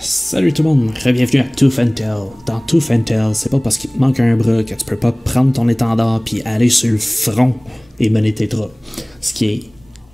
Salut tout le monde, bienvenue à and Tell. Dans Tooth and Tell, c'est pas parce qu'il te manque un bras que tu peux pas prendre ton étendard puis aller sur le front et mener tes troupes. Ce qui est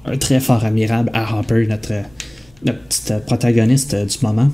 un très fort admirable à Hopper, notre, notre petite protagoniste du moment.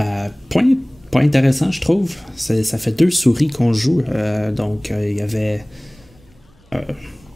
Euh, point, intéressant, je trouve. Ça fait deux souris qu'on joue. Euh, donc, euh, il y avait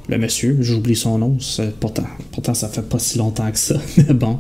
le monsieur, j'oublie son nom. Pourtant, pourtant, ça fait pas si longtemps que ça. Mais bon.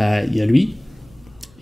Euh, il y a lui.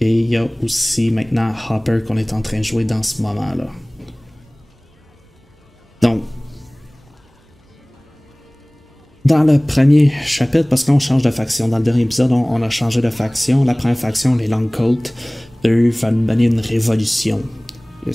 Et il y a aussi maintenant Hopper qu'on est en train de jouer dans ce moment-là. Donc, dans le premier chapitre, parce qu'on change de faction, dans le dernier épisode, on, a changé de faction. La première faction, les Longcoat, eux, veulent mener une révolution,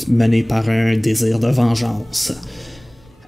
menée par un désir de vengeance.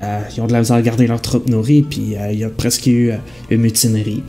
Euh, ils ont de la misère à garder leur troupe nourrie, puis euh, il y a presque eu une mutinerie.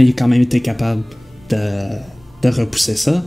Il a quand même été capable de, repousser ça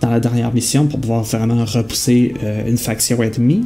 dans la dernière mission pour pouvoir vraiment repousser euh, une faction ennemie,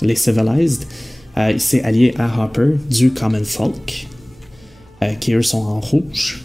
les Civilized. Euh, il s'est allié à Hopper du Common Folk, euh, qui eux sont en rouge.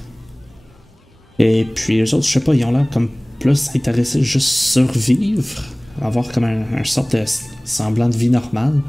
Et puis les autres, je sais pas, ils ont l'air comme plus intéressés juste survivre, avoir comme un, un sorte de semblant de vie normale.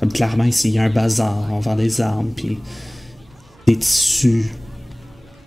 Comme clairement ici, il y a un bazar, on vend des armes, puis des tissus,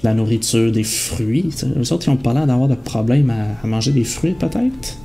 de la nourriture, des fruits. Les autres, ils ont pas l'air d'avoir de problème à, manger des fruits, peut-être?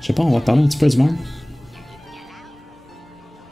Je sais pas, on va parler un petit peu du monde.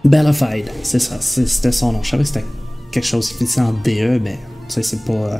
Bellified, c'est ça, c'était son nom. Je savais que c'était quelque chose qui finissait en DE, mais sais, c'est pas. Euh,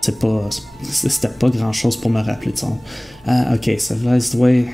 c'est pas. C'était pas grand chose pour me rappeler de son. Ah, ok, Civilized Way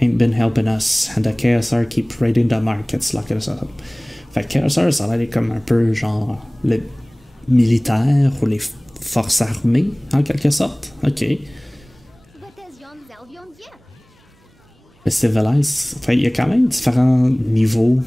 ain't been helping us, and the KSR keep raiding the markets, lock us up. Fait que KSR, ça a l'air comme un peu genre militaires ou les forces armées, en quelque sorte. Ok. Le Civilized, enfin, il y a quand même différents niveaux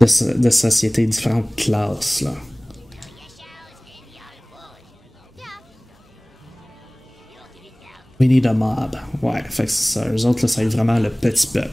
de, de société, différentes classes, là. We need a mob. Ouais, fait que c'est ça. Eux autres, là, ça est vraiment le petit peuple.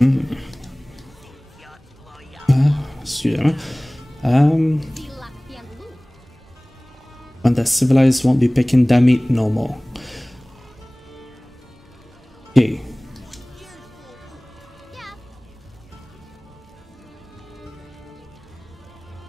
Hmm. Excusez-moi. Um, when the civilized won't be picking their meat no more. Okay.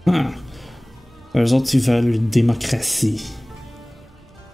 Ah. Eux autres, ils veulent une démocratie.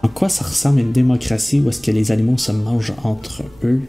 En quoi ça ressemble à une démocratie où est-ce que les animaux se mangent entre eux?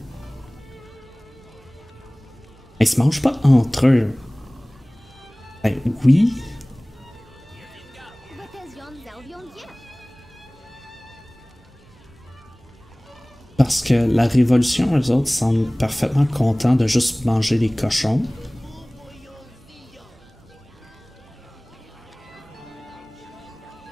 Ils se mangent pas entre eux. Ben oui. Parce que la Révolution, eux autres, semblent parfaitement contents de juste manger les cochons.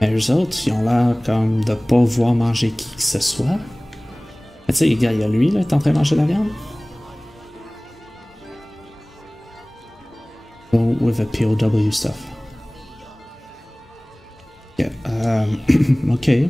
Mais eux autres, ils ont l'air comme de pas voir manger qui que ce soit. Tu sais, il y a lui, là, est en train de manger la viande. With the POW stuff. Yeah, um, okay.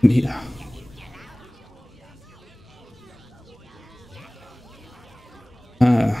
Yeah. Uh,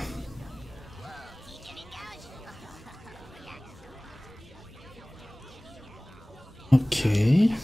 okay.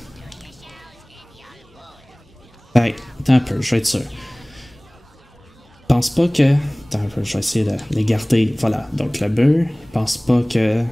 Right, attends un je vais être sûr. Pense pas que. Attends, je vais essayer de les garder. Voilà, donc le il pense pas que.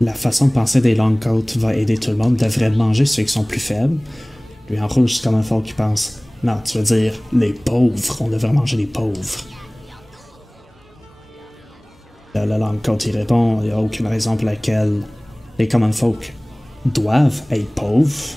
La façon de penser des long coats va aider tout le monde, devrait manger ceux qui sont plus faibles. Lui en rouge, c'est comme un fort qui pense. Non, tu veux dire les pauvres, on devrait manger les pauvres. Le, le long coat, il répond, il n'y a aucune raison pour laquelle les common folk doivent être pauvres.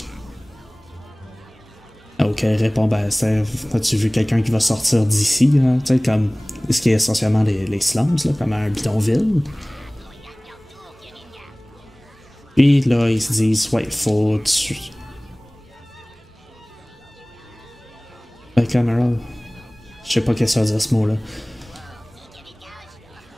Ok, répond, ben, as-tu vu quelqu'un qui va sortir d'ici, tu sais, comme ce qui est essentiellement les, les slums, là, comme un bidonville. Puis là, ils se disent, ouais, faut tu... Ben, camera. Je sais pas qu'est-ce que ça veut dire ce mot-là.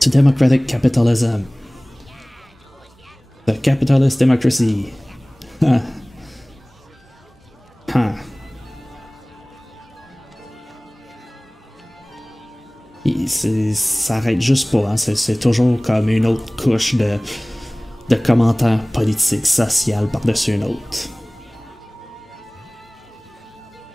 To democratic capitalism. The capitalist democracy. Huh. Huh. Ça arrête juste pas. Hein. C'est toujours comme une autre couche de, commentaires politiques, sociaux par-dessus une autre.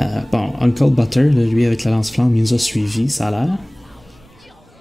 Euh, bon, Uncle Butter, lui avec la lance-flamme, il nous a suivis, ça a l'air.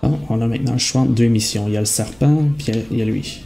Bon, on a maintenant le choix entre deux missions. Il y a le serpent, puis il y a lui.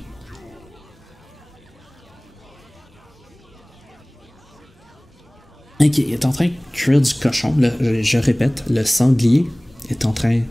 Ok, il est en train de cuire du cochon. je, répète, le sanglier est en train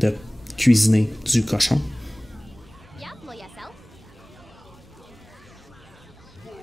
de cuisiner du cochon.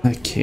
Ok.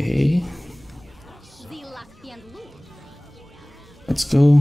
Let's go.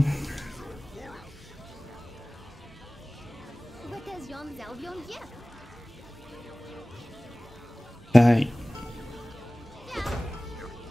Bye.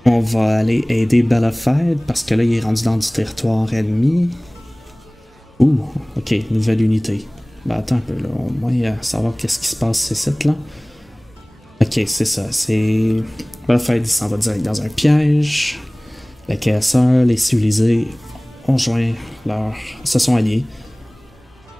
On va aller aider Belafed parce que là, il est rendu dans du territoire ennemi. Ouh, ok, nouvelle unité. Ben attends un peu, là, au moins euh, savoir qu'est-ce qui se passe ces sites là. Ok, c'est ça, c'est... Belafed, il s'en va direct dans un piège. Les casseurs, les civilisés ont joint leur... se sont alliés.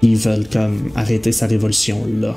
Ils veulent comme arrêter sa révolution là.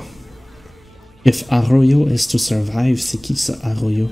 If Arroyo is to survive, c'est qui ça, Arroyo?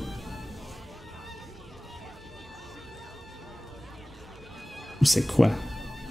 c'est quoi?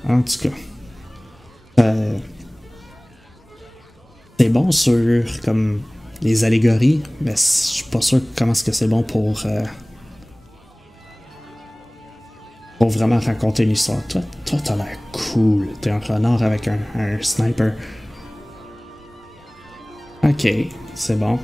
En tout cas. Euh, c'est bon sur comme les allégories, mais je suis pas sûr comment est-ce que c'est bon pour euh, pour vraiment raconter une histoire. Toi, toi t'as l'air cool. T'es un renard avec un, sniper. Ok, c'est bon.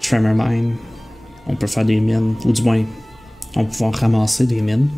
Tremor Mine. On peut faire des mines, ou du moins, on peut pouvoir ramasser des mines.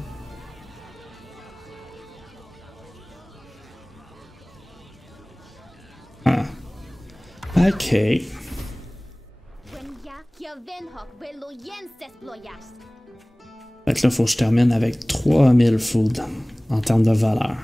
Fait que là, faut que je termine avec 3000 food en termes de valeur.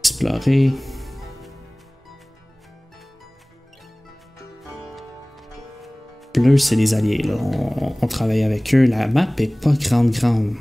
Explorer. Bleu, c'est les alliés. Là. On, travaille avec eux. La map est pas grande, grande.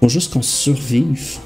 Faut juste qu'on survive.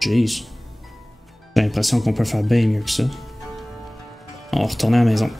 Jeez. J'ai l'impression qu'on peut faire bien mieux que ça. On va retourner à la maison.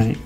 Ouais.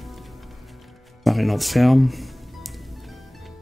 Faire une autre ferme.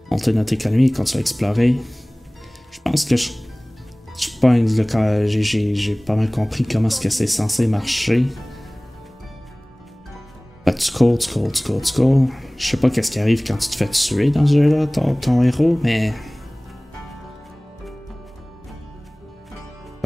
Monter notre économie continuer à explorer. Je pense que je... Je pas j'ai pas mal compris comment est-ce que c'est censé marcher. Bah, tu cours, tu cours, tu cours, tu cours. Je sais pas qu'est-ce qui arrive quand tu te fais tuer dans ce jeu-là, ton, ton héros, mais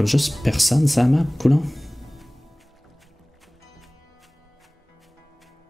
juste personne, ça map, coulon.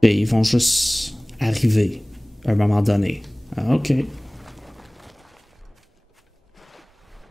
Et ils vont juste arriver à un moment donné. Ah, ok.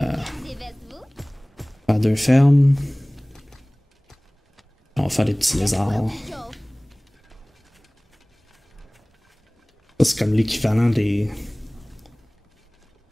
Euh, pas deux fermes. On va faire des petits lézards. C'est comme l'équivalent des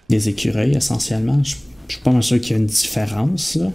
des écureuils essentiellement. Je je suis pas sûr qu'il y a une différence, là.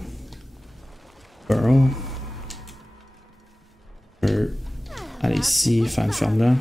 Burrow. Allez, ici, faire une ferme là.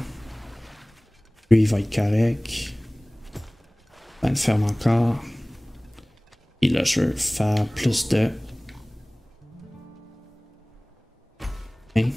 Lui, il va être correct. Faire une ferme encore. Et là, je veux faire plus de... Hein?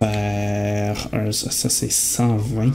Faire... ça, ça c'est 120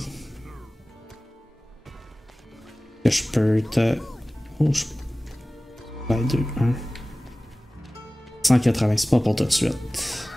que je peux te... Oh, je... 2, 1. 180, c'est pas pour tout de suite.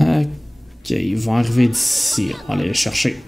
Ok, ils vont arriver d'ici. On va les chercher.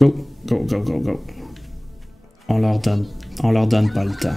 Go, go, go, go, go. On leur donne, on leur donne pas le temps.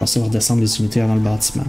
On va redescendre les unités avant le bâtiment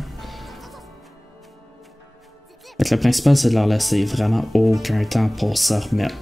le principal, c'est de leur laisser vraiment aucun temps pour se remettre.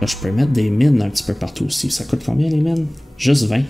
Là, je peux mettre des mines un petit peu partout aussi. Ça coûte combien les mines? Juste 20.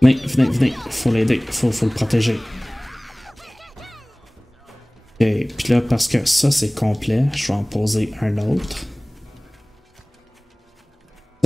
venez, venez, venez. Faut l'aider. Faut, faut le protéger. Et puis là, parce que ça, c'est complet, je vais en poser un autre.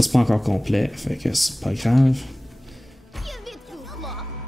C'est pas encore complet, fait que c'est pas grave.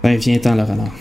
Ben, viens-t'en, le renard.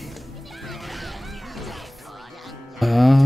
Ah.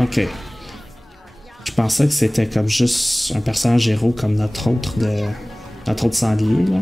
Ok. Je pensais que c'était comme juste un personnage héros comme notre autre de. Notre autre sanglier, là.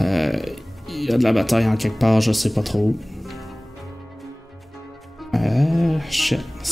Euh. Il y a de la bataille en quelque part, je sais pas trop.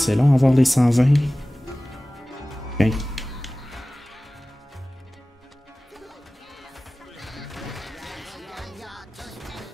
C'est long à voir les 120. Ok.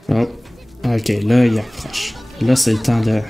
Oh. Ok, là, il approche. Là, c'est le temps de...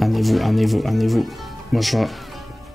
Amenez-vous, amenez-vous, amenez-vous. Moi, je vais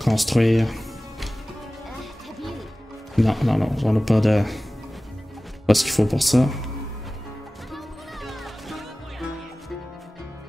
construire... Non, non, non, on n'a pas de... Pas ce qu'il faut pour ça.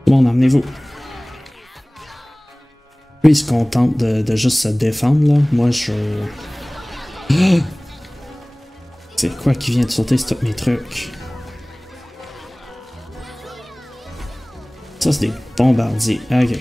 Monde, amenez-vous. Lui, il se contente de, de juste se défendre, là. Moi, je... C'est quoi qui vient de sauter sur mes trucs? Ça, c'est des bombardiers. Ok.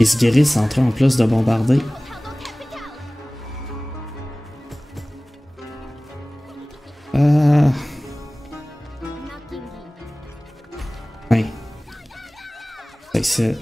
Ils se guérissent entre eux en plus de bombarder. Euh... Ouais. C'est.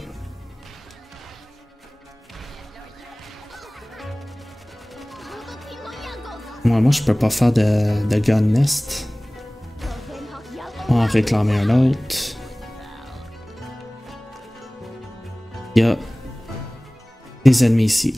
Moi, moi, je peux pas faire de, de gun nest. On va en réclamer un autre. Des ennemis ici.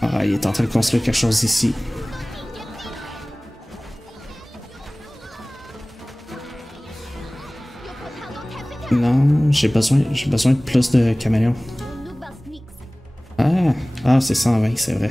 Ah, il est en train de construire quelque chose ici. Non, j'ai besoin, j'ai besoin de plus de caméléons. Ah, ah c'est 120, c'est vrai.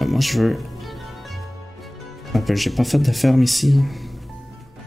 Ah, moi, je veux... J'ai pas fait de ferme ici.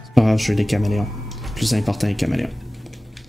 C'est pas grave, je veux des caméléons. Plus important, les caméléons.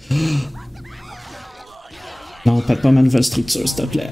Non, pète pas ma nouvelle structure, s'il te plaît.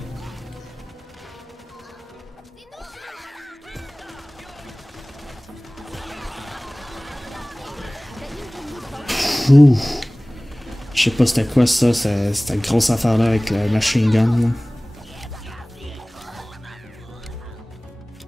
Je sais pas c'était quoi ça, cette grosse affaire là avec le machine gun. là.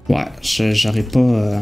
Ouais, j'aurais pas. euh,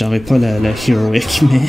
J'aurais pas le heroic, mais.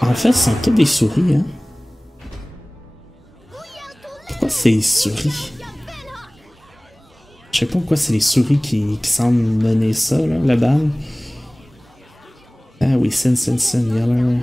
en fait, ce sont tous des souris, hein. Pourquoi c'est des souris? Je sais pas pourquoi c'est les souris qui, semblent mener ça, là, le ban. Ah oui, Sin Sin Sin, Yeller.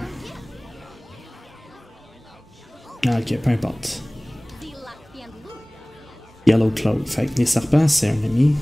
Ah ok, peu importe. Yellow Cloud. Fait que les serpents, c'est un ennemi.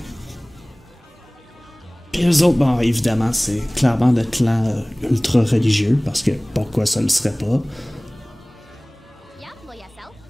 Puis les autres, bon, évidemment, c'est clairement le clan euh, ultra religieux, parce que pourquoi ça le serait pas?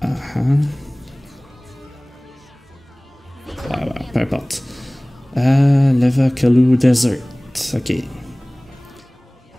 Ah ah. Ouais, ouais, peu importe. Euh, Levakalu Desert. Ok.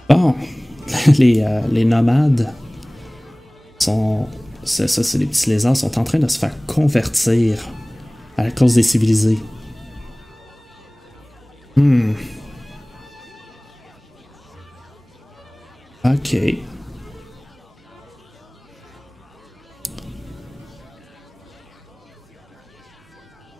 Bon, les, euh, les nomades sont. Ça, c'est les petits lézards, sont en train de se faire convertir à la cause des civilisés. Hmm. Ok.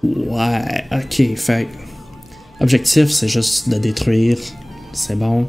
Ouais, ok, fait. Objectif, c'est juste de détruire. C'est bon.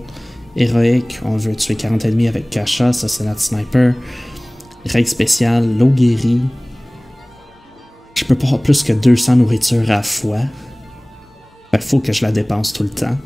Héroïque, on veut tuer 40 ennemis avec Kasha, ça c'est notre sniper. Règle spéciale, l'eau guérie. Je peux pas avoir plus que 200 nourritures à fois. Fait faut que je la dépense tout le temps.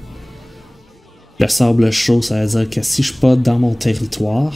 Le sable chaud, ça veut dire que si je suis pas dans mon territoire,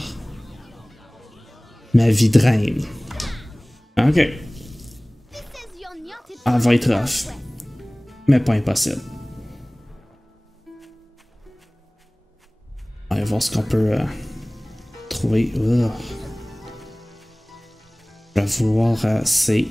ma vie draine. Ok. Elle va être rough. Mais pas impossible. On va voir ce qu'on peut euh, trouver. Je vais vouloir euh, c'est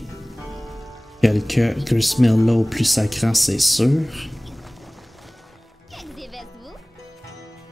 quelques là au plus sacrant, c'est sûr.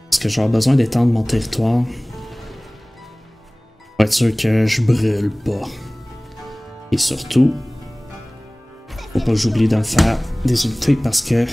Est-ce que j'aurai besoin d'étendre mon territoire? Pour être sûr que je brûle pas. Et surtout, faut pas que j'oublie de me faire des unités parce que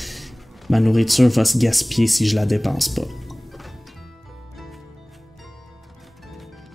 ma nourriture va se gaspiller si je la dépense pas.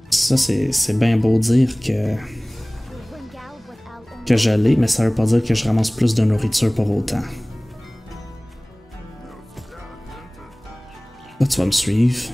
Ça, c'est bien beau dire que, que je l'ai, mais ça veut pas dire que je ramasse plus de nourriture pour autant. Là, tu vas me suivre.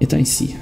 Étant ici.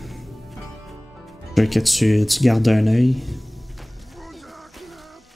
Je veux que tu, tu gardes un œil.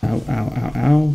Ow, ow, ow, ow.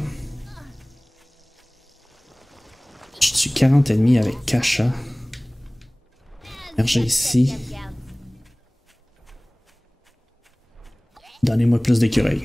Je tue 40 ennemis avec Kasha. J'ai ici. Donnez-moi plus d'écureuils.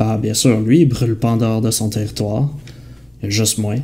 Ah, bien sûr, lui, il brûle pas en dehors de son territoire. Il y a juste moi.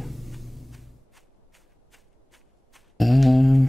Euh...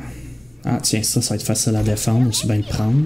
Ah, tiens, ça, ça va être facile à défendre, aussi bien le prendre.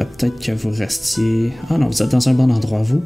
Peut-être que vous restiez... Ah non, vous êtes dans un bon endroit, vous.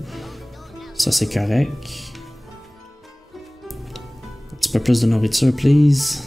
Ça, c'est correct. Un petit peu plus de nourriture, please.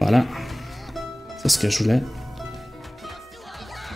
Voilà. C'est ce que je voulais.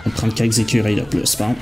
On va prendre quelques écureuils de plus, bon.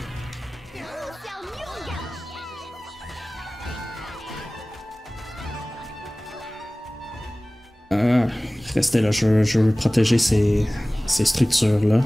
Euh, restez là, je, veux protéger ces structures-là.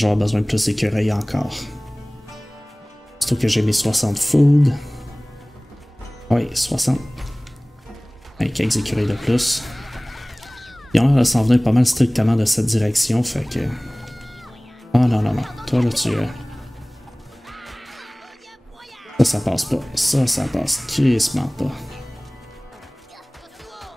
J'aurai besoin de plus d'écureuils encore. Surtout que j'ai mes 60 food. Oui, 60. Avec quelques écureuils de plus. Ils ont l'air de s'en venir pas mal strictement de cette direction, fait que... Oh non, non, non. Toi, là, tu... Ça, ça passe pas. Ça, ça passe crissement pas.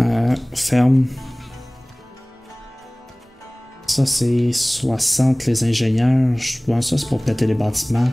Euh, ferme. Ça, c'est 60 les ingénieurs. Je vois ça, c'est pour péter les bâtiments.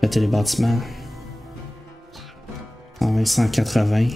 Péter les bâtiments. 120, 180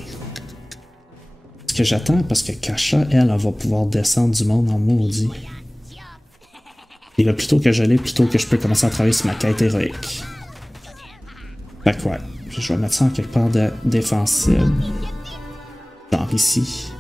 que j'attends parce que Kasha, elle, elle va pouvoir descendre du monde en maudit. Et là, plutôt que je l'ai, plutôt que je peux commencer à travailler sur ma quête héroïque. Fait que ouais, je vais mettre ça en quelque part de défensible. Genre ici.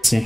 Tiens.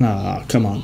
Ah, come on.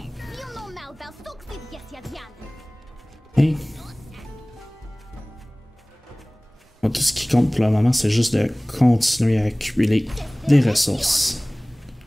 tout ce qui compte pour le moment, c'est juste de continuer à accumuler des ressources.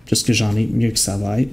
Plus que j'en ai, mieux que ça va être.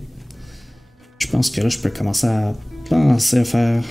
Je pense que là, je peux commencer à penser à faire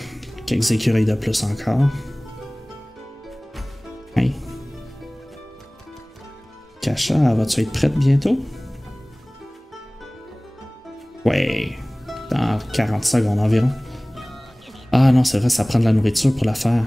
quelques écureuils de plus encore. Hey. Kasha, vas-tu être prête bientôt? Ouais, dans 40 secondes environ. Ah non, c'est vrai, ça prend de la nourriture pour la faire.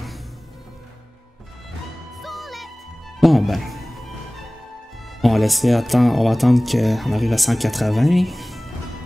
Bon ben. On va laisser attendre, on va attendre qu'on arrive à 180.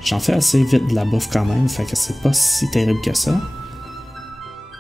J'en fais assez vite de la bouffe quand même, fait que c'est pas si terrible que ça.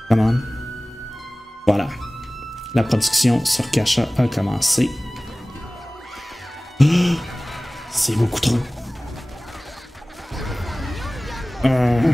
Come Voilà. La production sur Kasha a commencé. C'est beaucoup trop. Euh...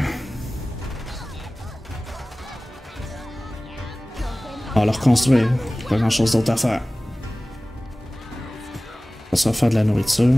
On va le reconstruire. Pas grand chose d'autre à faire. On va faire de la nourriture.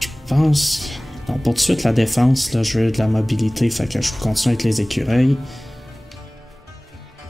Je pense... Non, pour tout de suite, la défense, là, je veux de la mobilité, fait que je continue avec les écureuils.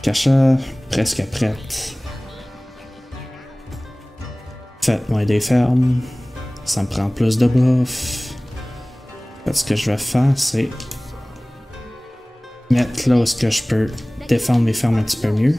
Cacha, presque prête. Faites-moi des fermes. Ça me prend plus de bouffe. ce que je vais faire, c'est mettre là où est-ce que je peux défendre mes fermes un petit peu mieux.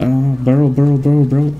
Oh, burrow, burrow, burrow, burrow.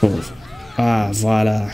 Pauvre. Ah, voilà.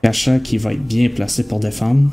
Kasha qui va être bien placé pour défendre.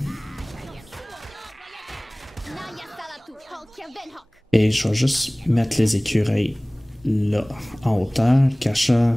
Et je vais juste mettre les écureuils là, en hauteur. Kasha,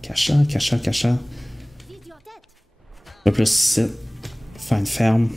Kasha, Kasha. Un peu plus ici. Faire une ferme.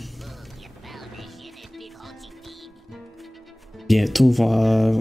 Bientôt va...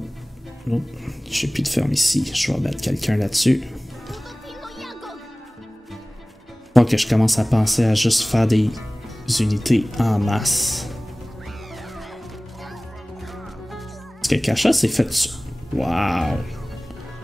Oh, j'ai plus de ferme ici. Je vais mettre quelqu'un là-dessus. Faut que je commence à penser à juste faire des unités en masse. Que Kasha s'est fait dessus. Wow!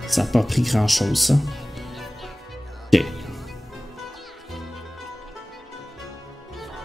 Ça n'a pas pris grand chose, ça. Ok.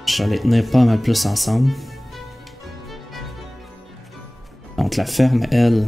Je vais les tenir pas mal plus ensemble. Donc la ferme, elle,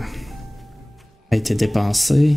a été dépensée.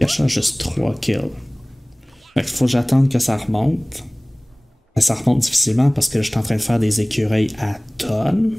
Kasha a juste 3 kills. Fait qu'il faut que j'attende que ça remonte. Mais ça remonte difficilement parce que je suis en train de faire des écureuils à tonnes.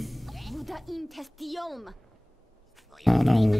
Ah non.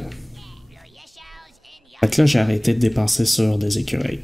Fait que là, j'ai arrêté de dépenser sur des écureuils.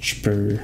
Je peux...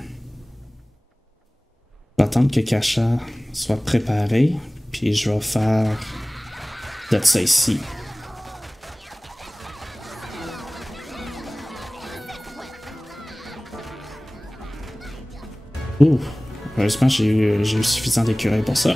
attendre que Kasha soit préparé, puis je vais faire de ça ici. Ouh, heureusement j'ai eu, eu suffisant d'écureuils pour ça.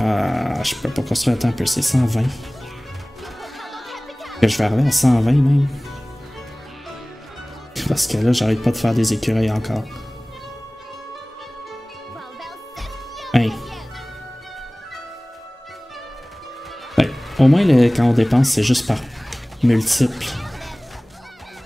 Ah, je peux pas construire un temple, c'est 120. Que je vais arriver à 120 même. Parce que là, j'arrête pas de faire des écureuils encore. Hey. Ben, au moins, quand on dépense, c'est juste par multiple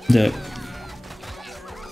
de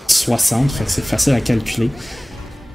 60, fait que c'est facile à calculer.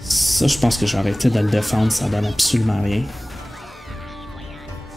Ça, je pense que j'ai arrêté de le défendre, ça donne absolument rien.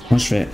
Moi, je vais...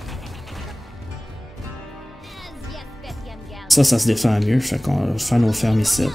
Ça, ça se défend mieux, fait qu'on va faire nos fermes ici.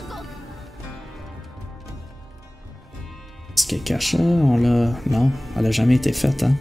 Est-ce qu'elle cache On l'a... Non, elle a jamais été faite, hein?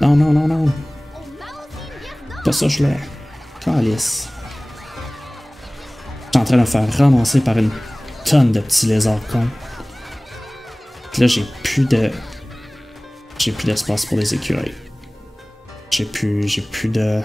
Non, non, non, non. Pas ça, je l'ai. Calice. Je suis en train de me faire ramasser par une tonne de petits lézards cons. Là, j'ai plus de... J'ai plus d'espace pour les écureuils. J'ai plus... J'ai plus de...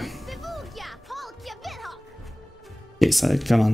Ok, ça va être comment?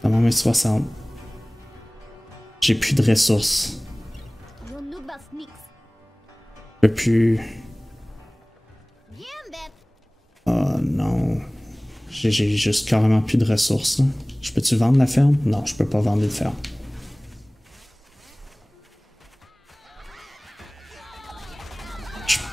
Comment mes 60? J'ai plus de ressources. Je peux plus... Oh non. J'ai juste carrément plus de ressources. Je peux-tu vendre la ferme? Non, je peux pas vendre une ferme.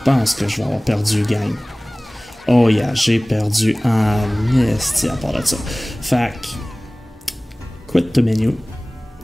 Pense que je vais avoir perdu gang. Oh yeah, j'ai perdu en esti à part de ça. Fac. Quit the menu.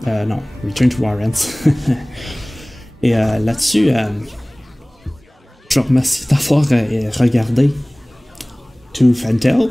Euh, non, return to warrants. Et euh, là-dessus, euh, je remercie d'avoir euh, regardé to Fantel.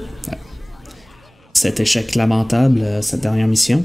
Cet échec lamentable, cette dernière mission.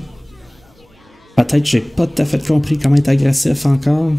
Peut-être j'ai pas tout à fait compris comment être agressif encore.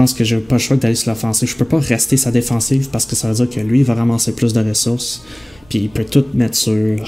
Pense que j'ai pas le choix d'aller sur l'offensive. Je peux pas rester sa défensive parce que ça veut dire que lui il va ramasser plus de ressources. Puis il peut tout mettre sur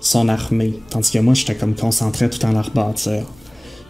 son armée. Tandis que moi j'étais comme concentré tout en la rebâtir.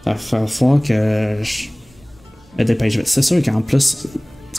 Il va falloir que je me dépêche C'est sûr qu'en plus,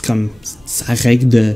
comme sa règle de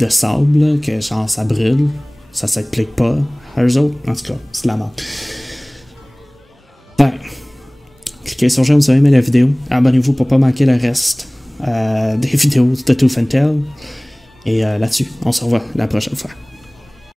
de sable, que genre ça brûle, ça s'applique pas à eux autres. En tout cas, c'est la mort. Cliquez sur j'aime si vous avez aimé la vidéo. Abonnez-vous pour pas manquer le reste euh, des vidéos de Tooth and. Et euh, là-dessus, on se revoit la prochaine fois.